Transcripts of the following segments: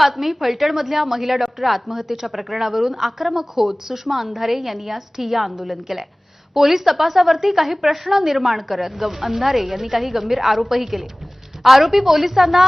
बातमी फलटणमधल्या महिला डॉक्टर आत्महत्येच्या प्रकरणावरून आक्रमक होत सुषमा अंधारे यांनी आज ठिय्या आंदोलन केलंय. पोलीस तपासावरती काही प्रश्न निर्माण करत अंधारे यांनी काही गंभीर आरोपही केले. आरोपी पोलिसांना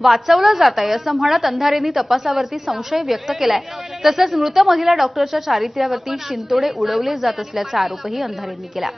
वाचवलं जात आहे असं म्हणत अंधारेंनी तपासावरती संशय व्यक्त केलाय. तसंच मृत महिला डॉक्टरच्या चारित्र्यावरती शिंतोडे उडवले जात असल्याचा आरोपही अंधारेंनी केला.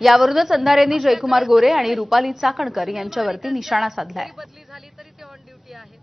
यावरूनच अंधारेंनी जयकुमार गोरे आणि रुपाली चाकणकर यांच्यावरती निशाणा साधलाय. बदली झाली तरी ते ऑन ड्युटी आहेत.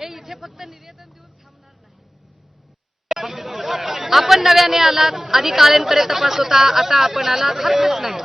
हे इथे फक्त निवेदन देऊन थांबणार नाही. आपण नव्याने आलात आधी काळेंकडे तपास होता आता आपण आलात हरकत नाही.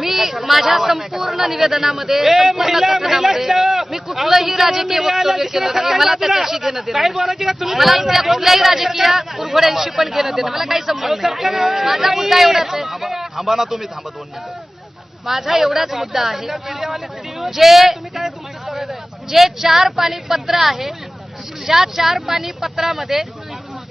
मी माझ्या संपूर्ण निवेदनामध्ये संपूर्ण कथनामध्ये मी कुठलंही राजकीय वक्तव्य केलं नाही. मला त्याच्याशी घेणं देणं. मला इथल्या कुठल्याही राजकीय उरघोड्यांशी पण घेणं देणं मला काही संबंध नाही. माझा मुद्दा एवढाच आहे. थांबा ना तुम्ही थांबा दोन मिनिटं. माझा एवढाच मुद्दा आहे. जे जे चार पाणी पत्र आहे ज्या चार पाणी पत्रामध्ये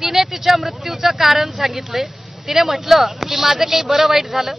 तिने तिच्या मृत्यूचं कारण सांगितलंय तिने म्हटलं की माझं काही बरं वाईट झालं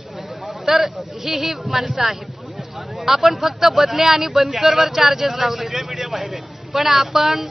तर ही ही माणसं आहेत. आपण फक्त बदने आणि बनकरवर चार्जेस लावले पण आपण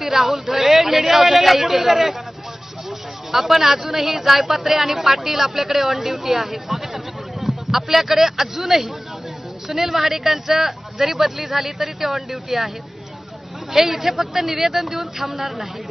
पी राहुल धर काही केलं. आपण अजूनही जायपत्रे आणि पाटील आपल्याकडे ऑन ड्युटी आहेत. आपल्याकडे अजूनही सुनील महाडिकांचं जरी बदली झाली तरी ते ऑन ड्युटी आहेत. हे इथे फक्त निवेदन देऊन थांबणार नाही.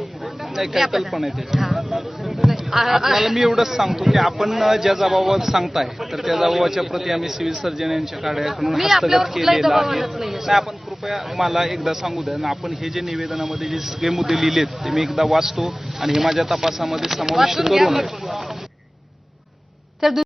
आपल्याला मी एवढंच सांगतो की आपण ज्या जबाबात सांगताय तर त्या जबाबाच्या प्रती आम्ही सिव्हिल सर्जन यांच्या कार्याकडून हस्तगत केलेलं आहे. आपण कृपया मला एकदा सांगू द्या. आपण हे जे निवेदनामध्ये जे सगळे मुद्दे लिहिलेत ते मी एकदा वाचतो आणि हे माझ्या तपासामध्ये समाविष्ट करून